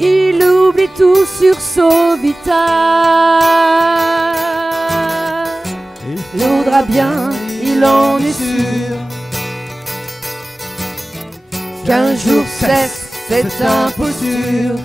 Il oublie tout sur Sovita. Il voudra bien, il en est sûr. Qu'un jour cesse cette imposture.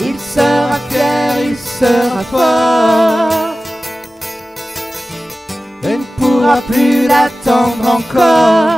Il sera fier, il sera fort. Et ne pourra plus l'attendre encore.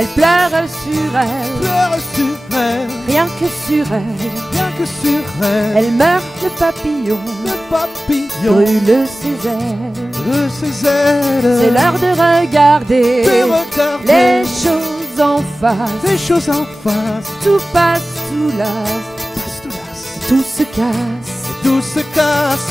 Elle pleure sur elle, Pleure sur elle, rien que sur elle. rien que sur elle. Elle meurt, le papillon Le papillon brûle ses ailes. de ses ailes. C'est l'heure de regarder de regarder les choses en face. les choses en face. Tout passe, tout Passe tout tout se casse. tout se casse,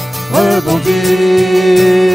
rebondir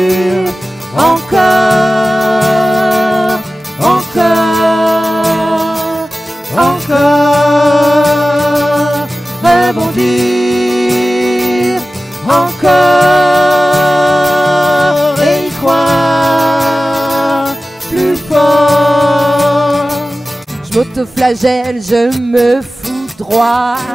Je m'autoflagelle, je me fous droit.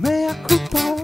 Mais à coup pas,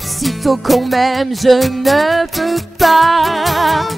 Sitôt qu'on m'aime, je ne peux pas.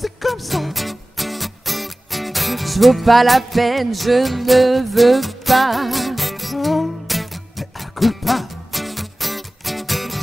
c'est comme ça. Je vaux pas la peine, je ne veux pas. Mais à coup pas,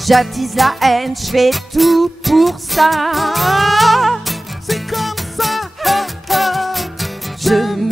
J'attise la haine, je fais tout pour ça.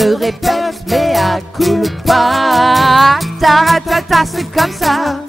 Me répète, mais à culpa. Taratata, c'est comme ça.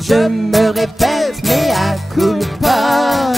Je me répète, mais à culpa.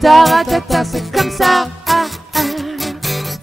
Taratata, c'est comme ça. Ah, ah.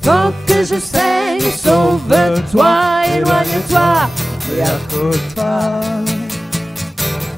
Faut que je saigne, sauve-toi, éloigne-toi. Mais à coup pas,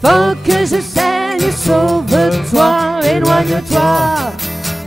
Faut que je saigne, sauve-toi, éloigne-toi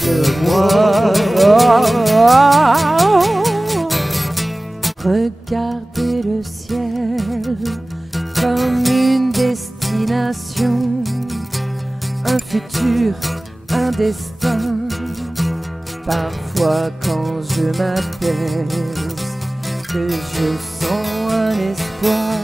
de moi. Regardez futur, un destin. Parfois quand je m'apaise, que je sens un espoir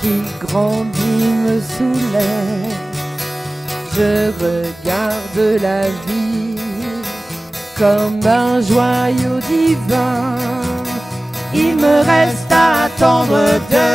qui grandit, me soulève. Je regarde la vie comme un joyau divin. Il me reste à attendre de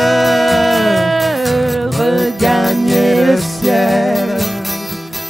regagner le ciel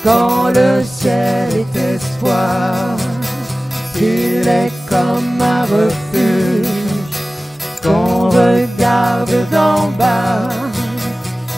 quand le ciel est espoir. Il est comme un refuge qu'on regarde d'en bas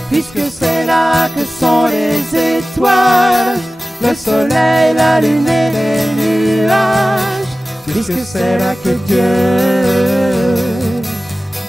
puisque c'est là que sont les étoiles, le soleil, la lune et les nuages, puisque c'est là que Dieu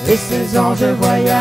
et ses anges voyagent,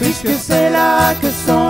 puisque c'est là que sont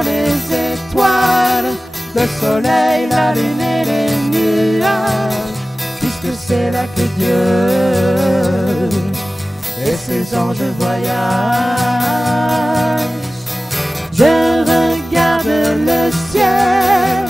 le soleil, la lune et les nuages, puisque c'est là que Dieu et ses anges voyagent. Je regarde le ciel,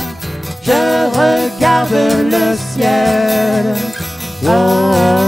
je regarde le ciel. Oh,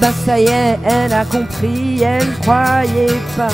Ben ça y est, elle a compris, elle croyait pas.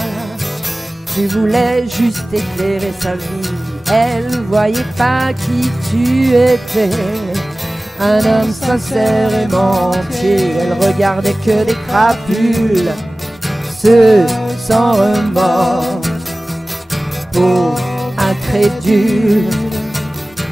Tu voulais juste éclairer sa vie, elle voyait pas qui tu étais. Un homme sincère et mentier, elle regardait que des crapules, ceux sans remords, pauvre incrédule.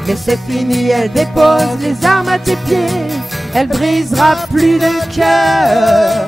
Mais c'est fini, elle dépose les armes à tes pieds, elle brisera plus de cœur,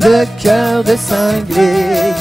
de cœur de cinglé.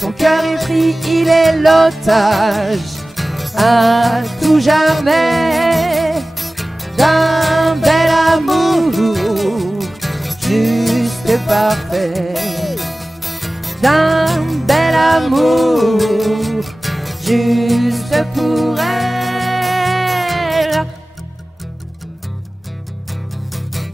Son cœur est pris, il est l'otage à tout jamais d'un bel amour juste et parfait. D'un bel amour juste pour elle.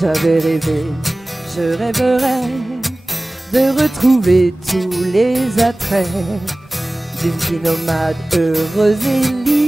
J'avais rêvé, je rêverais de retrouver tous les attraits d'une vie nomade heureuse et libre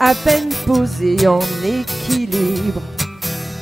à peine posée en équilibre.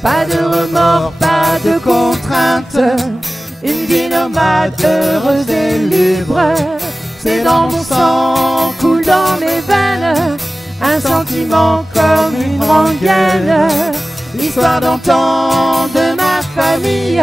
Pas de remords, pas de contraintes, une vie nomade heureuse et libre. C'est dans mon sang, coule dans mes veines, un sentiment comme une rengaine. L'histoire d'antan de ma famille,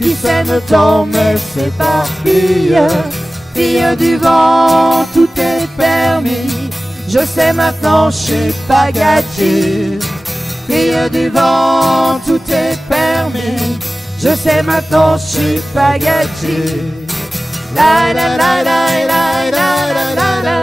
qui s'aime tant mais s'éparpille. Fille du vent, tout est permis. Je sais maintenant chez Pagati. Fille du vent, tout est permis. Je sais maintenant chez Pagati. La la la la la la la la la.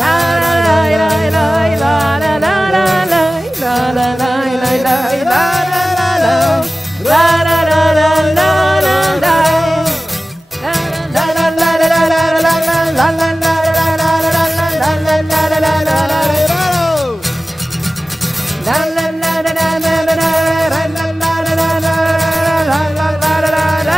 La la la la la la la la la la. La la la la la la la la. La la la la la la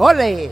Olê!